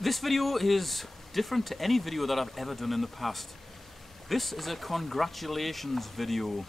This video is different to any video that I've ever done in the past. This is a congratulations video.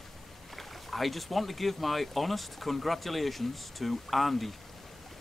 I just want to give my honest congratulations to Andy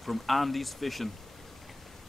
from Andy's Fishing.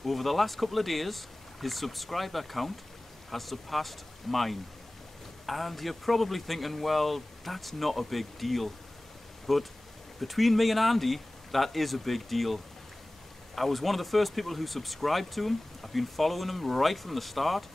Over the last couple of days, his subscriber count has surpassed mine. And you're probably thinking, well, that's not a big deal. But between me and Andy, that is a big deal. I was one of the first people who subscribed to him. I've been following him right from the start.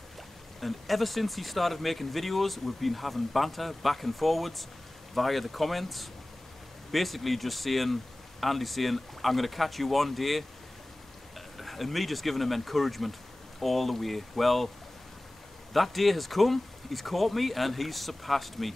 And ever since he started making videos, we've been having banter back and forwards via the comments. Basically just saying, Andy saying, I'm going to catch you one day. Uh, and me just giving him encouragement all the way. Well, that day has come. He's caught me and he's surpassed me.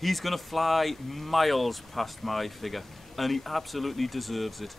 He's going to fly miles past my figure. And he absolutely deserves it.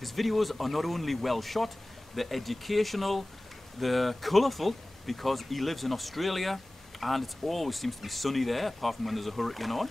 His videos are not only well shot, they're educational, they're colourful because he lives in Australia and it always seems to be sunny there apart from when there's a hurricane on.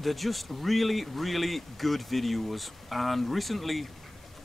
They're just really, really good videos and recently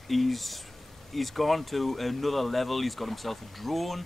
he's he's gone to another level, he's got himself a drone,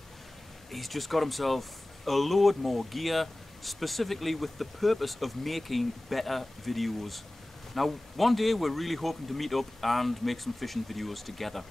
he's just got himself a load more gear specifically with the purpose of making better videos. Now, one day we're really hoping to meet up and make some fishing videos together.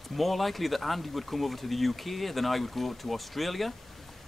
It's more likely that Andy would come over to the UK than I would go to Australia,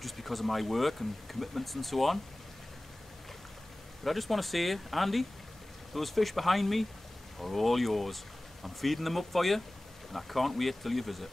just because of my work and commitments and so on. But I just want to say, Andy, those fish behind me are all yours. I'm feeding them up for you, and I can't wait till you visit.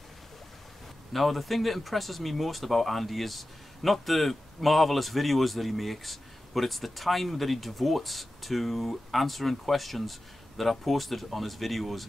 Now, the thing that impresses me most about Andy is not the marvellous videos that he makes, but it's the time that he devotes to answering questions that are posted on his videos.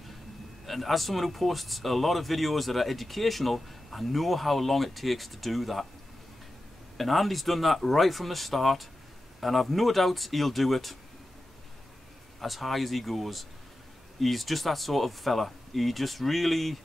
And as someone who posts a lot of videos that are educational, I know how long it takes to do that. And Andy's done that right from the start, and I've no doubts he'll do it as high as he goes. He's just that sort of fella. He just really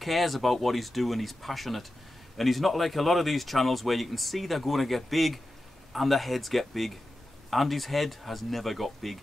cares about what he's doing, he's passionate. And he's not like a lot of these channels where you can see they're going to get big and their heads get big. Andy's head has never got big.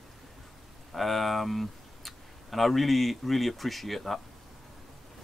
Um, and I really, really appreciate that.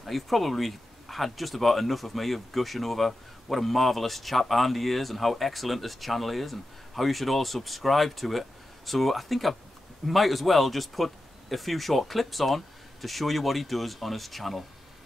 Now, you've probably had just about enough of me of gushing over what a marvellous chap Andy is and how excellent this channel is and how you should all subscribe to it. So I think I might as well just put a few short clips on to show you what he does on his channel.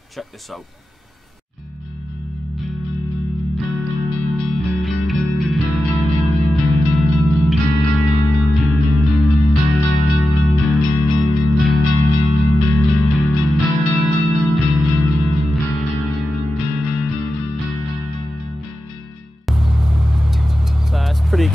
Check this out.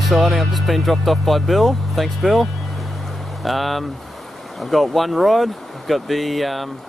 Exciting. I've just been dropped off by Bill. Thanks, Bill. Um, I've got one rod. I've got the um,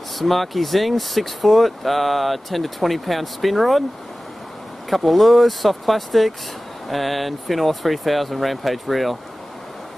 Samaki Zing, six foot, uh, 10 to 20 pound spin rod. A couple of lures, soft plastics, and Fin-Nor 3000 Rampage reel.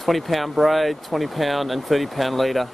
20 pound braid, 20 pound, and 30 pound leader.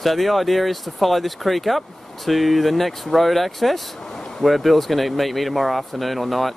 So the idea is to follow this creek up to the next road access, where Bill's going to meet me tomorrow afternoon or night.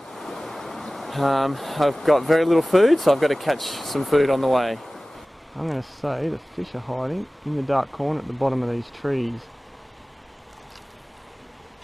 Um, I've got very little food, so I've got to catch some food on the way. I'm going to say the fish are hiding in the dark corner at the bottom of these trees.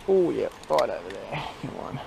Oh, yeah, right over there. Come on.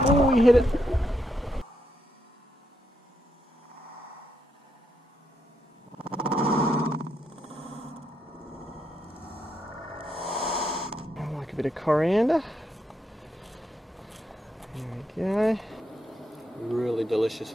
Oh, we hit it. I like a bit of coriander. Go. Really delicious.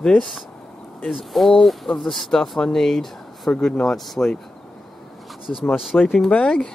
This is all of the stuff I need for a good night's sleep. This is my sleeping bag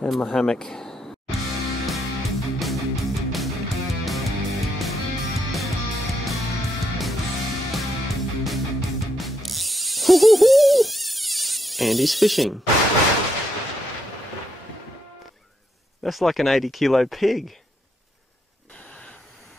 and my hammock. Andy's fishing. That's like an 80 kilo pig.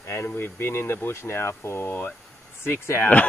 And we've been in the bush now for six hours.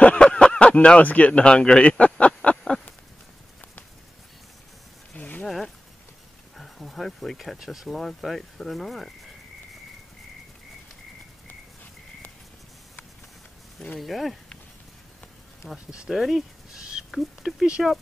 now it's getting hungry. and that will hopefully catch us live bait for tonight. There we go. Nice and sturdy. Scoop the fish up.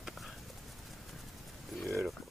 Beautiful.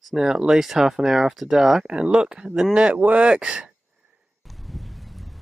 It's now at least half an hour after dark, and look, the net works.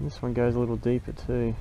This one goes a little deeper too.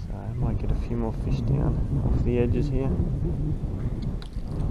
So I might get a few more fish down off the edges here.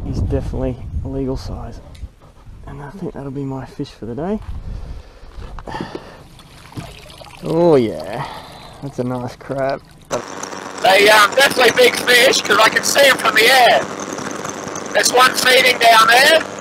He's definitely a legal size. And I think that'll be my fish for the day. Oh yeah, that's a nice crab. They um, definitely big fish because I can see them from the air. There's one feeding down there.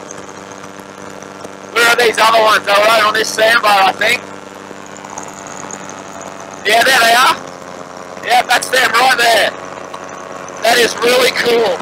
These other ones? They're right on this sandbar, I think. Yeah, there they are. Yeah, that's them right there. That is really cool.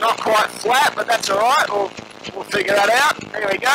Not quite flat, but that's alright. We'll, we'll figure that out. There we go.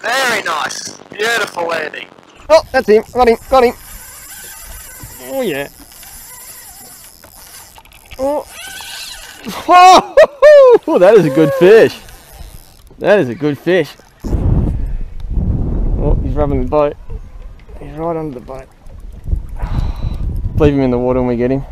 Very nice. Beautiful landing. Oh, that's him. Got him. Got him. Oh yeah. Oh. Oh, that is a good fish. That is a good fish. Oh, he's rubbing the boat. He's right under the boat. Leave him in the water when we get him.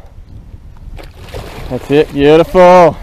That's it. Beautiful.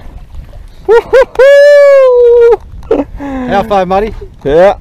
How far, Muddy? Yeah.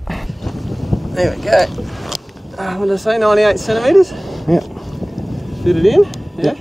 There we go. Uh, what did I say? 98 centimetres? Yeah. Fit it in? Yeah.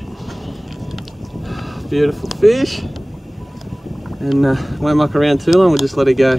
Beautiful fish. And uh, won't muck around too long, we'll just let it go.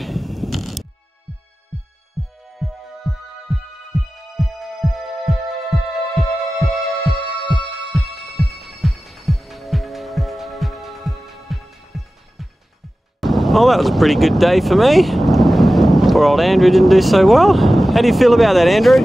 Well, that was a pretty good day for me. Poor old Andrew didn't do so well. How do you feel about that, Andrew?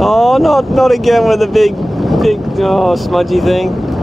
oh, not not again with a big, big, oh, smudgy thing.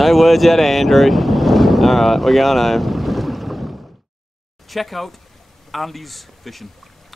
No words out of Andrew. All right, we're going home. check out Andy's Fishing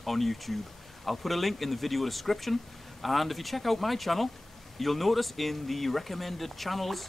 on YouTube. I'll put a link in the video description and if you check out my channel you'll notice in the recommended channels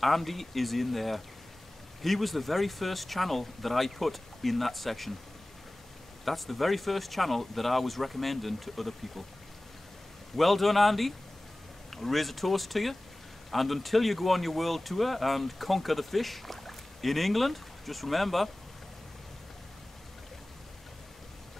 Andy is in there. He was the very first channel that I put in that section. That's the very first channel that I was recommending to other people. Well done Andy, I'll raise a toast to you and until you go on your world tour and conquer the fish in England, just remember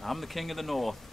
I'm the king of the north.